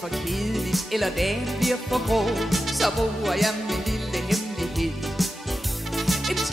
for kedeligt, eller dagen bliver for grå, så bruger jeg min lille hemmelighed.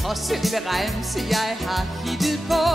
En tosset lille remse, jeg har hittet på,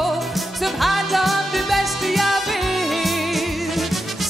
som handler om det bedste, jeg ved.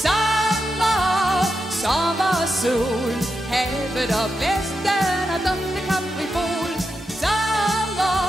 Sommer, sommer og sol havet og blæsten og dufte kaprifol. Sommer,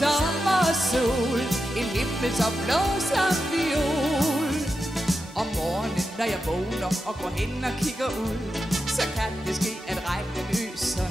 sommer og sol en himmel så blå som viol. Om morgenen, når jeg vågner og går hen og kigger ud, så kan det ske, at regnen øser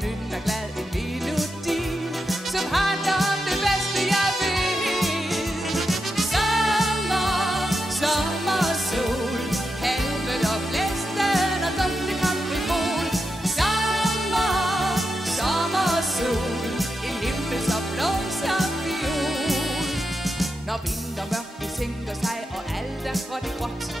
Når vinterbørn de sænker sig og alt er for det gråt.